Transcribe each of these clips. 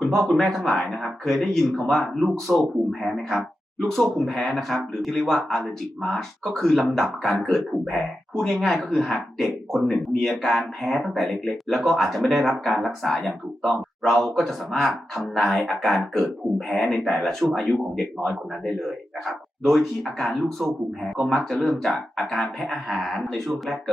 คุณพ่อคุณแม่ทั้งหลายนะครับ เคยได้ยินคำว่าลูกโซ่ภูมิแพ้ไหมครับ ลูกโซ่ภูมิแพ้นะครับ หรือที่เรียกว่า allergic march ก็คือลำดับการเกิดภูมิแพ้ พูดง่ายๆ ก็คือหากเด็ก คนหนึ่งมีอาการแพ้ตั้งแต่เล็กๆ แล้วก็อาจจะไม่ได้รับการรักษาอย่างถูกต้อง เราก็จะสามารถทำนายอาการเกิดภูมิแพ้ในแต่ละช่วงอายุของเด็กน้อยคนนั้นได้เลยนะครับ โดยที่อาการลูกโซ่ภูมิแพ้ก็มักจะเริ่มจากอาการแพ้อาหารในช่วงแรกเ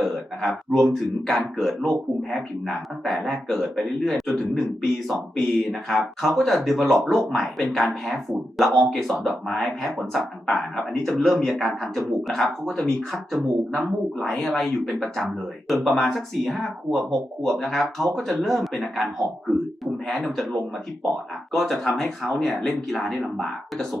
กิดนะครับ รวมถึงการเกิดโรคภูมิแพ้ผิวหนัง ตั้งแต่แรกเกิดไปเรื่อยๆ จนถึง 1 ปี 2 ปีนะครับเขาก็จะ develop โรคใหม่เป็นการแพ้ฝุ่นละอองเกสรดอกไม้แพ้ขนสัตว์ต่างๆครับอันนี้จะเริ่มมีอาการทางจมูกนะครับเขาก็จะมีคัดจมูกน้ำมูกไหลอะไรอยู่เป็นประจำเลยจนประมาณสัก4ี่ห้าขวบ6ขวบนะครับเขาก็จะเริ่มเป็นอาการหอบหืดภูมิแพ้เนี่ยมันจะลงมาที่ปอดละก็จะทำให้เขาเนี่ยเล่นกีฬาได้ลำบาก ก็จะส่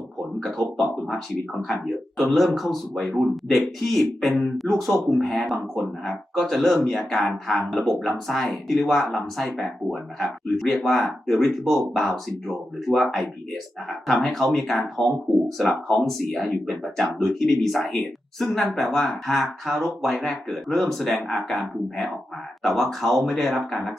งผลกระทบต่อคุณภาพชีวิตค่อนข้างเยอะ จนเริ่มเข้าสู่วัยรุ่น เด็กที่เป็นลูกโซ่ภูมิแพ้บางคนนะครับก็จะเริ่มมีอาการทางระบบลำไส้ที่เรียกว่าลำไส้แปรปรวนนะครับหรือเรียกว่า irritable bowel syndrome หรือที่ว่า IBS นะครับทำให้เขามีการท้องผูกสลับท้องเสียอยู่เป็นประจำโดยที่ไม่มีสาเหตุ ซึ่งนั่นแปลว่า หากทารกวัยแรกเกิด เริ่มแสดงอาการภูมิแพ้ออกมา แต่ว่าเขาไม่ได้รับการรัก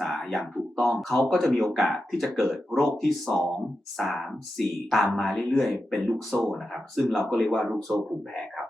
ษาอย่างถูกต้อง เขาก็จะมีโอกาสที่จะเกิดโรคที่ 2 3 4 ตามมาเรื่อยๆ เป็นลูกโซ่นะครับ ซึ่งเราก็เรียกว่าลูกโซ่ภูมิแพ้ครับ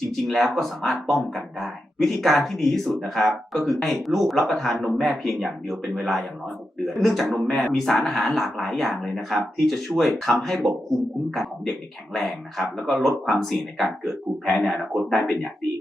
จริง ๆ แล้วก็สามารถป้องกันได้ วิธีการที่ดีที่สุดนะครับ ก็คือให้ลูกรับประทานนมแม่เพียงอย่างเดียวเป็นเวลาอย่างน้อย 6 เดือน เนื่องจากนมแม่มีสารอาหารหลากหลายอย่างเลยนะครับ ที่จะช่วยทำให้ระบบภูมิคุ้มกันของเด็กแข็งแรงนะครับแล้วก็ลดความเสี่ยงในการเกิดภูมิแพ้ในอนาคตได้เป็นอย่างดี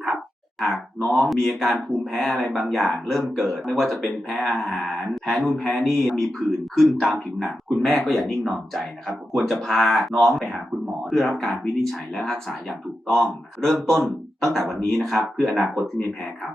หากน้องมีอาการภูมิแพ้อะไรบางอย่าง เริ่มเกิด ไม่ว่าจะเป็นแพ้อาหาร แพ้นู่นแพ้นี่มีผื่นขึ้นตามผิวหนังคุณแม่ก็อย่านิ่งนอนใจนะครับควรจะพาน้องไปหาคุณหมอ เพื่อรับการวินิจฉัยและรักษาอย่างถูกต้อง เริ่มต้นตั้งแต่วันนี้นะครับ เพื่ออนาคตที่ไม่แพ้ครับ